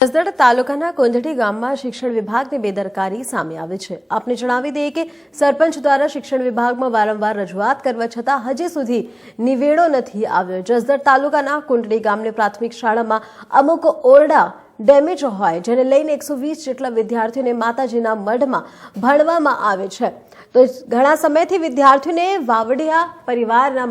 જસદણ તાલુકાના કોંધડી ગામમાં શિક્ષણ વિભાગની બેદરકારી સામે આવી છે. આપને જણાવી દઈએ કે સરપંચ દ્વારા શિક્ષણ વિભાગમાં વારંવાર રજૂઆત કરવા છતાં હજી સુધી નિવેડો નથી આવ્યો. જસદણ તાલુકાના કુંડડી ગામની પ્રાથમિક શાળામાં અમુક ઓરડા ડેમેજ હોય, જેને લઈને એકસો વીસ જેટલા વિદ્યાર્થીઓને માતાજીના મઢમાં ભણવામાં આવે છે. તો ઘણા સમયથી વિદ્યાર્થીઓને વાવડિયા પરિવારના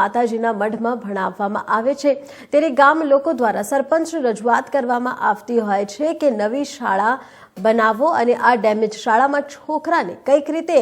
માતાજીના મઢમાં ભણાવવામાં આવે છે. ત્યારે ગામ લોકો દ્વારા સરપંચને રજૂઆત કરવામાં આવતી હોય છે કે નવી શાળા બનાવો અને આ ડેમેજ શાળામાં છોકરાને કંઈક રીતે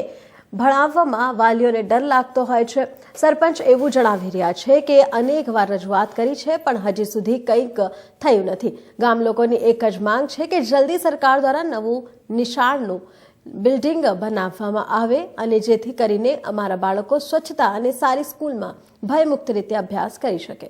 ભણાવવામાં વાલીઓને ડર લાગતો હોય છે. સરપંચ એવું જણાવી રહ્યા છે કે અનેક વાર રજૂઆત કરી છે, પણ હજી સુધી કંઈક થયું નથી. ગામ લોકોની એક જ માંગ છે કે જલ્દી સરકાર દ્વારા નવું નિશાળનું બિલ્ડિંગ બનાવવામાં આવે અને જેથી કરીને અમારા બાળકો સ્વચ્છતા અને સારી સ્કૂલમાં ભયમુક્ત રીતે અભ્યાસ કરી શકે.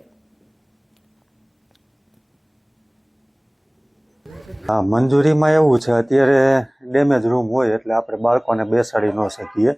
હા મંજૂરીમાં એવું છે અત્યારે ડેમેજ રૂમ હોય એટલે આપણે બાળકોને બેસાડી ન શકીએ.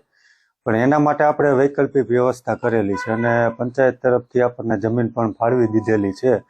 પણ એના માટે આપણે વૈકલ્પિક વ્યવસ્થા કરેલી છે અને પંચાયત તરફથી આપણને જમીન પણ ફાળવી દીધેલી છે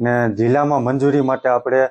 ને જિલ્લામાં મંજૂરી માટે આપણે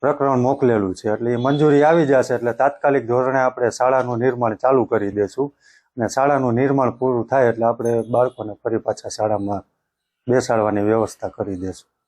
પ્રકરણ મોકલેલું છે. એટલે એ મંજૂરી આવી જશે એટલે તાત્કાલિક ધોરણે આપણે શાળાનું નિર્માણ ચાલુ કરી દેશું અને શાળાનું નિર્માણ પૂરું થાય એટલે આપણે બાળકોને ફરી પાછા શાળામાં બેસાડવાની વ્યવસ્થા કરી દેશું.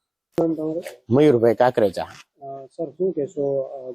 મયુરભાઈ કાકરેચા. અ, સર, શું કહેશો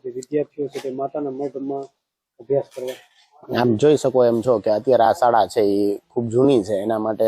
જે વિદ્યાર્થીઓ છે તે માતાના મઢમાં અભ્યાસ કરવા? આમ જોઈ શકો એમ છો કે અત્યારે આ શાળા છે એ ખૂબ જૂની છે. એના માટે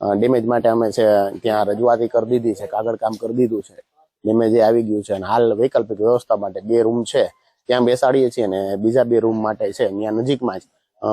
ડેમેજ માટે અમે છે ત્યાં રજૂઆતી કરી દીધી છે, કાગળ કામ કરી દીધું છે. ડેમેજ આવી ગયું છે અને હાલ વૈકલ્પિક વ્યવસ્થા માટે બે રૂમ છે. ત્યાં બેસાડીએ છીએ અને બીજા બે રૂમ માટે છે, ત્યાં નજીકમાં જ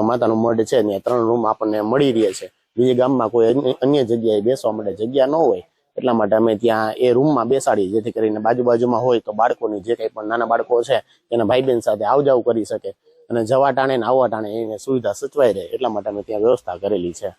માતાનું મઢ છે, ત્યાં ત્રણ રૂમ આપણને મળી રહે છે. બીજા ગામમાં કોઈ અન્ય જગ્યાએ બેસવા માટે જગ્યા ન હોય એટલા માટે અમે ત્યાં એ રૂમમાં બેસાડીએ, જેથી કરીને બાજુ બાજુમાં હોય તો બાળકોની જે કંઈ પણ નાના બાળકો છે, એના ભાઈ બહેન સાથે આવજાવ કરી શકે. અને જવા ટાણે ને આવવા ટાણે એને સુવિધા સચવાઈ રહે, એટલા માટે અમે ત્યાં વ્યવસ્થા કરેલી છે.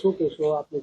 શું કહેશો, આપણી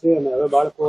છે અને હવે બાળકો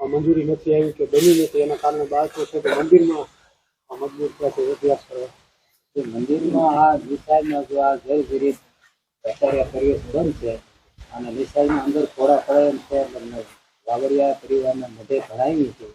મંજૂરી નથી આવી કે બની નથી, એના કારણે બાળકો છે મંદિરમાં કરવા મંદિરમાં આ વિસ્તારમાં જો આ જળવિરીત અત્યારે પ્રવેશ બંધ છે? અને વિશાળમાં અંદર ખોરા પડે એમ છે વાવડિયા પરિવારના મધે ભણાવી છે.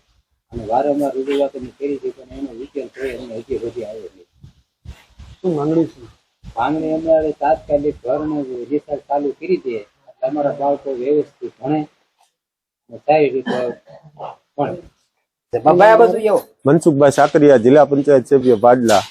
અને વારંવાર રજૂઆત કરી છે પણ એનો વિકેલ થયો એમને હજી હજી આવ્યો નહીં શું માંગણી છે? માંગણી અમારે તાત્કાલિક ઘરને રિસર્ચ ચાલુ કરી દે તમારા બાળકો વ્યવસ્થિત ભણે અને સારી રીતે ભણે. મનસુખભાઈ સાકરિયા જિલ્લા પંચાયત સભ્ય બાડલા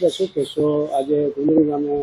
તો શું કહેશો? આજે ડુંગળી ગામે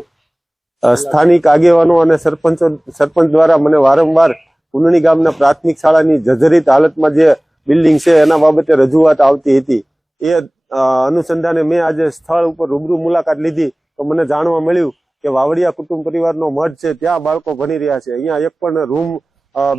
સ્થાનિક આગેવાનો અને સરપંચો સરપંચ દ્વારા મને વારંવાર કુંડણી ગામના પ્રાથમિક શાળાની જર્જરિત હાલતમાં જે બિલ્ડિંગ છે એના બાબતે રજૂઆત આવતી હતી. એ અનુસંધાને મેં આજે સ્થળ ઉપર રૂબરૂ મુલાકાત લીધી તો મને જાણવા મળ્યું કે વાવડિયા કુટુંબ પરિવારનો મઠ છે ત્યાં બાળકો ભણી રહ્યા છે. અહીંયા એક પણ રૂમ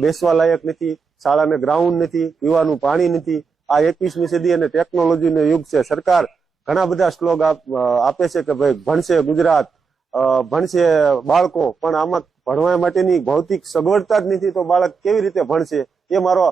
બેસવા લાયક નથી શાળાને ગ્રાઉન્ડ નથી પીવાનું પાણી નથી. આ એકવીસમી સદી અને ટેકનોલોજીનો યુગ છે. સરકાર ઘણા બધા શ્લોગ આપે છે કે ભાઈ ભણશે ગુજરાત ભણશે બાળકો, પણ આમાં ભણવા માટેની ભૌતિક સગવડતા જ નથી, તો બાળક કેવી રીતે ભણશે? એ મારો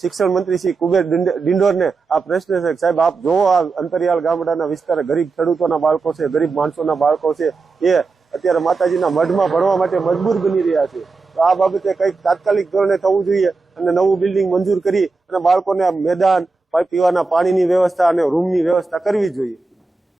શિક્ષણ મંત્રી શ્રી કુબેર ડિંડોરને આ પ્રશ્ન છે. સાહેબ, આપ જોવો આ અંતરિયાળ ગામડાના વિસ્તાર ગરીબ ખેડૂતોના બાળકો છે, ગરીબ માણસોના બાળકો છે. એ અત્યારે માતાજીના મઢમાં ભણવા માટે મજબૂર બની રહ્યા છે. તો આ બાબતે કંઈક તાત્કાલિક ધોરણે થવું જોઈએ અને નવું બિલ્ડિંગ મંજૂર કરી અને બાળકોને મેદાન પીવાના પાણીની વ્યવસ્થા અને રૂમની વ્યવસ્થા કરવી જોઈએ.